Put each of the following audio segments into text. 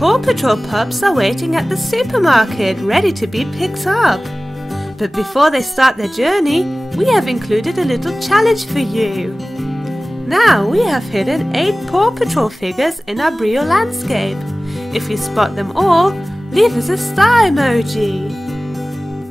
Paw Patrol pups are waiting at the supermarket ready to be picked up. But before they start their journey, we have included a little challenge for you. Now we have hidden 8 Paw Patrol figures in our Brio landscape. If you spot them all, leave us a star emoji.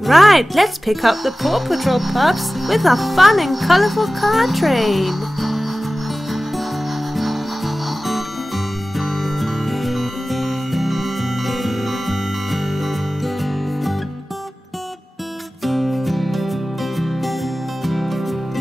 Right, let's pick up the Paw Patrol pups with our fun and colourful car train.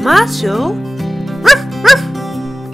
Marshall? Ruff, ruff,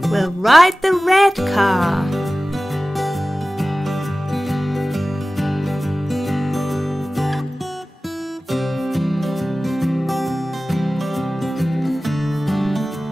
will ride the red car.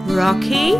Rocky?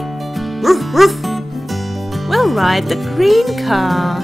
Will ride the green car.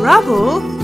Rubble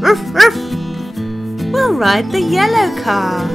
Ruff, ruff. We'll ride the yellow car.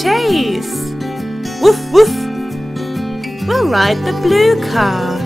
Chase. Woof, woof. We'll ride the blue car.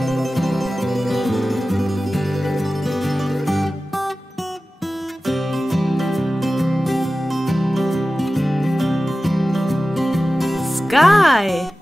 Skye.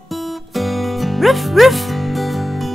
Riff, riff!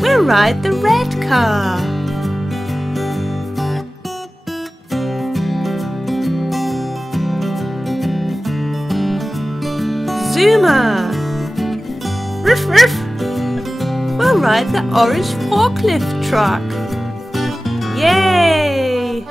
We'll ride the red car. Zuma! Riff, riff! We'll ride the orange forklift truck. Yay!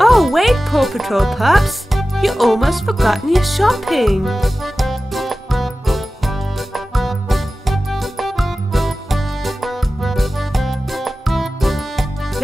Oh, wait, Paw Patrol pups! You almost forgotten your shopping.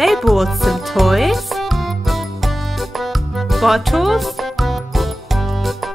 They bought some toys, bottles,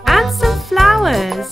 and some flowers.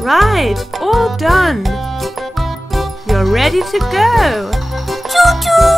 Right, all done. You're ready to go. Choo-choo!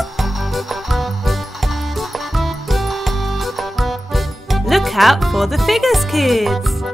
Look out for the figures, kids.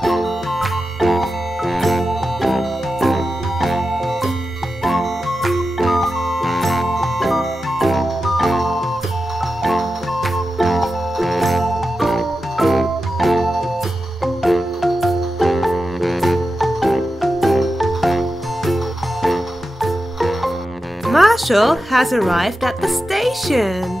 Marshall has arrived at the station.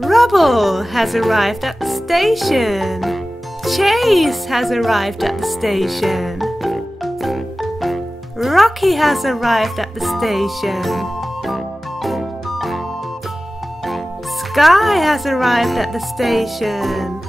Rubble has arrived at the station. Chase has arrived at the station. Rocky has arrived at the station. Skye has arrived at the station.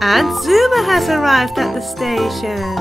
And Zuma has arrived at the station.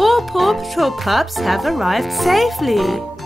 All Paw Patrol pups have arrived safely.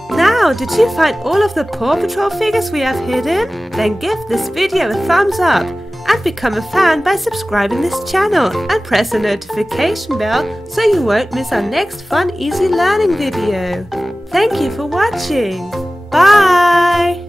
Now, did you find all of the Paw Patrol figures we have hidden? Then give this video a thumbs up and become a fan by subscribing this channel and press the notification bell so you won't miss our next fun easy learning video. Thank you for watching. Bye!